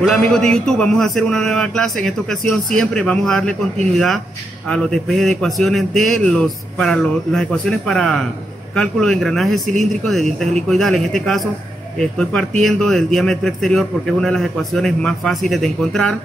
Hola amigos de YouTube, vamos a hacer una nueva clase. En esta ocasión siempre vamos a darle continuidad a los despejes de ecuaciones de los para las ecuaciones para cálculo de engranajes cilíndricos de dientes helicoidales. En este caso estoy partiendo del diámetro exterior porque es una de las ecuaciones más fáciles de encontrar.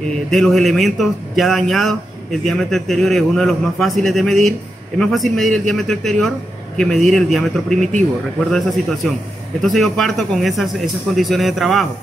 Eh, de los elementos ya dañados, el diámetro exterior es uno de los más fáciles de medir. Es más fácil medir el diámetro exterior que medir el diámetro primitivo. Recuerdo esa situación. Entonces yo parto con esas condiciones de trabajo.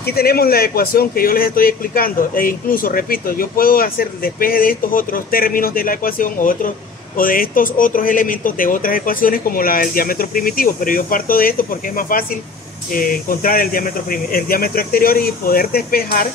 Aquí tenemos la ecuación que yo les estoy explicando e incluso, repito, yo puedo hacer despeje de estos otros términos de la ecuación o, otros, o de estos otros elementos de otras ecuaciones como la del diámetro primitivo, pero yo parto de esto porque es más fácil eh, encontrar el diámetro, el diámetro exterior y poder despejar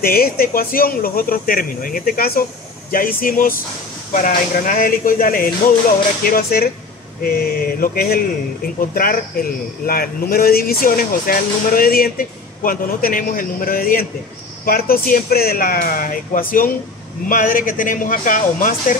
de esta ecuación los otros términos. En este caso ya hicimos para engranajes helicoidales el módulo, ahora quiero hacer eh, lo que es el encontrar el, el número de divisiones, o sea el número de dientes cuando no tenemos el número de dientes. Parto siempre de la ecuación madre que tenemos acá o máster,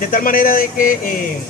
de tal manera de que eh,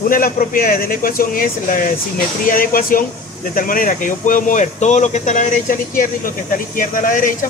una de las propiedades de la ecuación es la simetría de ecuación, de tal manera que yo puedo mover todo lo que está a la derecha a la izquierda y lo que está a la izquierda a la derecha.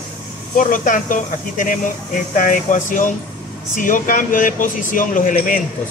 Por lo tanto, aquí tenemos esta ecuación. Si yo cambio de posición los elementos,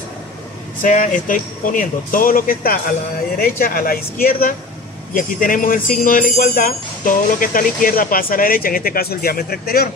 o sea, estoy poniendo todo lo que está a la derecha a la izquierda y aquí tenemos el signo de la igualdad, todo lo que está a la izquierda pasa a la derecha, en este caso el diámetro exterior.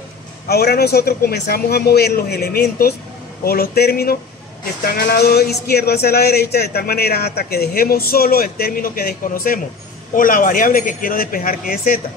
Ahora nosotros comenzamos a mover los elementos o los términos que están al lado izquierdo hacia la derecha de tal manera hasta que dejemos solo el término que desconocemos o la variable que quiero despejar que es z.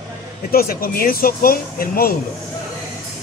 Entonces comienzo con el módulo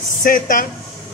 z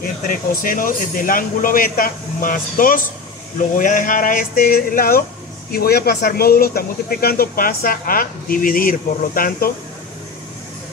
entre coseno del ángulo beta más 2, lo voy a dejar a este lado y voy a pasar módulo, está multiplicando, pasa a dividir. Por lo tanto,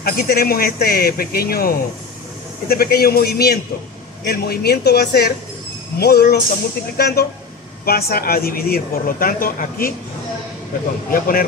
aquí tenemos este pequeño, este pequeño movimiento. El movimiento va a ser módulo, está multiplicando, pasa a dividir. Por lo tanto, aquí, perdón, voy a poner,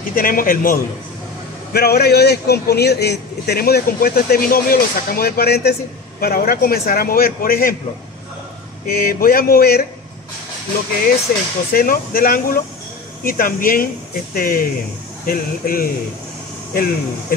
aquí tenemos el módulo. Pero ahora yo descomponido, eh, tenemos descompuesto este binomio, lo sacamos del paréntesis para ahora comenzar a mover. Por ejemplo, eh, voy a mover lo que es el coseno del ángulo y también este, el,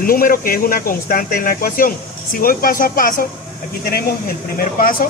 número que es una constante en la ecuación. Si voy paso a paso, aquí tenemos el primer paso,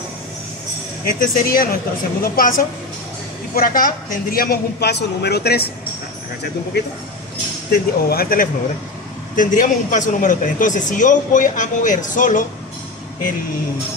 este sería nuestro segundo paso y por acá tendríamos un paso número 3. Agachate un poquito. o baja el teléfono, Tendríamos un paso número 3. Entonces, si yo voy a mover solo el,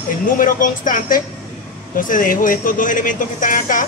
el número constante, entonces dejo estos dos elementos que están acá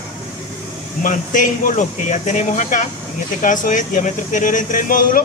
mantengo los que ya tenemos acá, en este caso es diámetro exterior entre el módulo,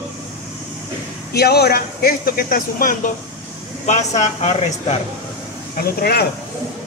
y ahora esto que está sumando pasa a restar al otro lado.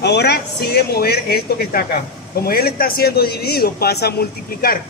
Ahora sigue mover esto que está acá. Como él está siendo dividido, pasa a multiplicar.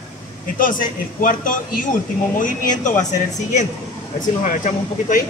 Entonces, el cuarto y último movimiento va a ser el siguiente. A ver si nos agachamos un poquito ahí.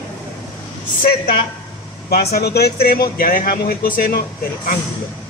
Z pasa al otro extremo, ya dejamos el coseno del ángulo.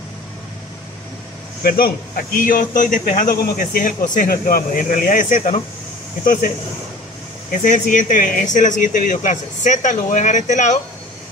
Perdón, aquí yo estoy despejando como que si es el coseno que vamos, en realidad es Z, ¿no? Entonces, ese es el siguiente, esa es la siguiente videoclase. Z lo voy a dejar a este lado,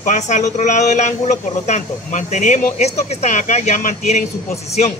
pasa al otro lado del ángulo, por lo tanto, mantenemos, estos que están acá ya mantienen su posición.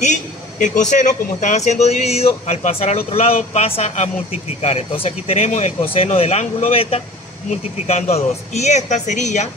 Y el coseno, como estaba siendo dividido, al pasar al otro lado pasa a multiplicar. Entonces aquí tenemos el coseno del ángulo beta multiplicando a 2. Y esta sería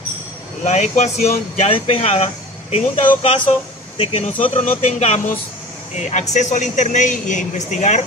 la ecuación ya despejada. En un dado caso, de que nosotros no tengamos eh, acceso al internet y, investigar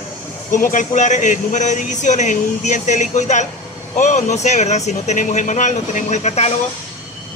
cómo calcular el número de divisiones en un diente helicoidal o no sé, ¿verdad? Si no tenemos el manual, no tenemos el catálogo,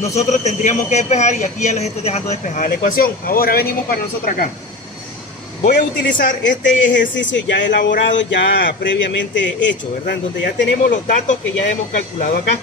nosotros tendríamos que despejar y aquí ya les estoy dejando despejar la ecuación. Ahora venimos para nosotros acá. Voy a utilizar este ejercicio ya elaborado, ya previamente hecho, ¿verdad? En donde ya tenemos los datos que ya hemos calculado acá.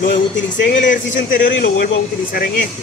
Lo utilicé en el ejercicio anterior y lo vuelvo a utilizar en este.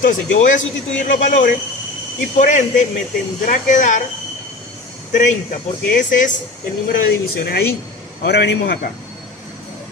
Entonces yo voy a sustituir los valores y por ende me tendrá que dar 30 porque ese es el número de divisiones ahí. Ahora venimos acá.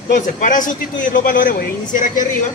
Entonces para sustituir los valores voy a iniciar aquí arriba.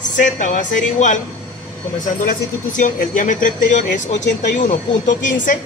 Z va a ser igual, comenzando la sustitución, el diámetro exterior es 81.15.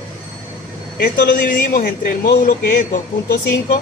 Esto lo dividimos entre el módulo que es 2.5.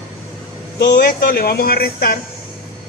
Todo esto le vamos a restar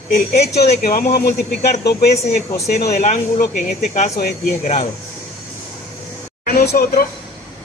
el hecho de que vamos a multiplicar dos veces el coseno del ángulo, que en este caso es 10 grados. Nosotros,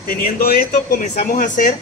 teniendo esto, comenzamos a hacer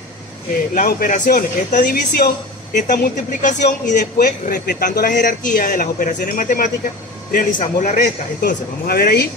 eh, las operaciones. Esta división esta multiplicación y después, respetando la jerarquía de las operaciones matemáticas, realizamos la resta. Entonces, vamos a ver ahí,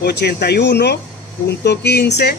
81.15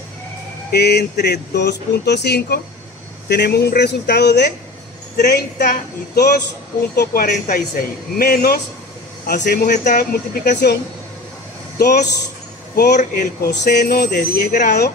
entre 2.5, tenemos un resultado de 32.46, menos, hacemos esta multiplicación, 2 por el coseno de 10 grados,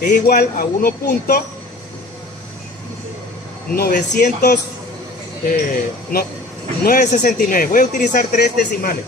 es igual a 1.900, eh, no, 969. Voy a utilizar tres decimales.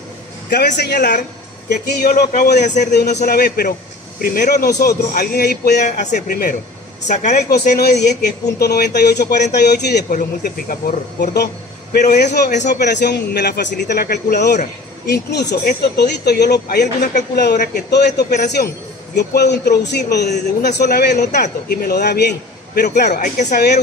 Cabe señalar que aquí yo lo acabo de hacer de una sola vez, pero primero nosotros, alguien ahí puede hacer primero, sacar el coseno de 10, que es .9848, y después lo multiplica por, por 2. Pero eso, esa operación me la facilita la calculadora. Incluso esto todito, yo lo, hay algunas calculadoras que toda esta operación yo puedo introducirlo desde una sola vez los datos y me lo da bien. Pero claro, hay que saber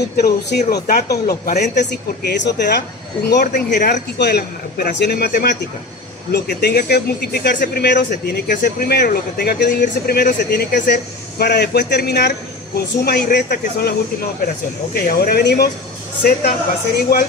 introducir los datos, los paréntesis, porque eso te da un orden jerárquico de las operaciones matemáticas. Lo que tenga que multiplicarse primero se tiene que hacer primero, lo que tenga que dividirse primero se tiene que hacer para después terminar con sumas y restas que son las últimas operaciones. Ok, ahora venimos, Z va a ser igual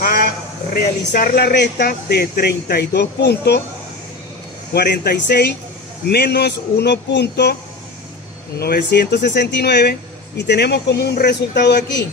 a realizar la resta de 32.46 menos 1.969 y tenemos como un resultado aquí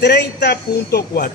30.4.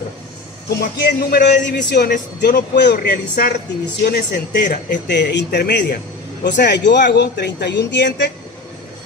Como aquí es número de divisiones, yo no puedo realizar divisiones enteras, este, intermedias. O sea, yo hago 31 dientes,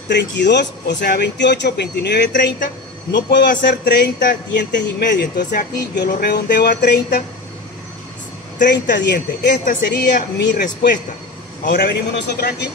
32, o sea, 28, 29, 30. No puedo hacer 30 dientes y medio. Entonces aquí yo lo redondeo a 30, 30 dientes. Esta sería mi respuesta. Ahora venimos nosotros aquí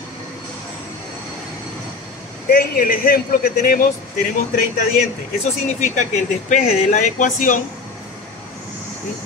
en el ejemplo que tenemos, tenemos 30 dientes. Eso significa que el despeje de la ecuación,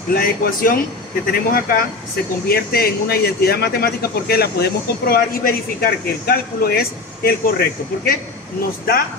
la ecuación que tenemos acá, se convierte en una identidad matemática porque la podemos comprobar y verificar que el cálculo es el correcto. Porque nos da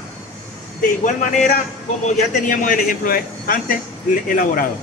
de igual manera como ya teníamos el ejemplo antes elaborado.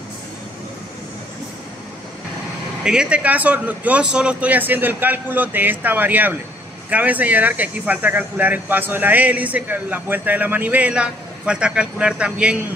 En este caso, yo solo estoy haciendo el cálculo de esta variable. Cabe señalar que aquí falta calcular el paso de la hélice, la vuelta de la manivela, falta calcular también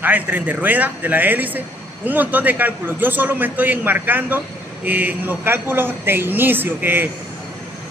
ah, el tren de rueda de la hélice, un montón de cálculos. Yo solo me estoy enmarcando en los cálculos de inicio, que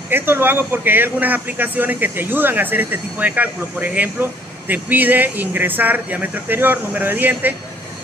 esto lo hago porque hay algunas aplicaciones que te ayudan a hacer este tipo de cálculos. Por ejemplo, te pide ingresar diámetro exterior, número de dientes,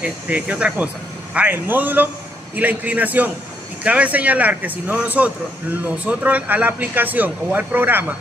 este, ¿qué otra cosa? Ah, el módulo y la inclinación. Y cabe señalar que si nosotros, nosotros a la aplicación o al programa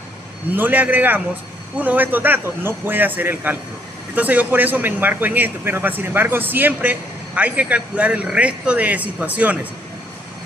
no le agregamos uno de estos datos, no puede hacer el cálculo. Entonces yo por eso me enmarco en esto, pero sin embargo siempre hay que calcular el resto de situaciones.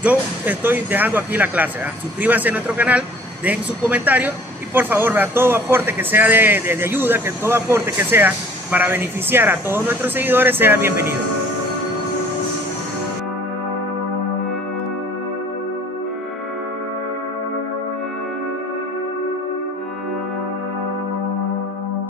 Yo estoy dejando aquí la clase. ¿ah? Suscríbanse a nuestro canal, dejen sus comentarios y por favor, a todo aporte que sea de, de ayuda, que todo aporte que sea para beneficiar a todos nuestros seguidores sea bienvenido.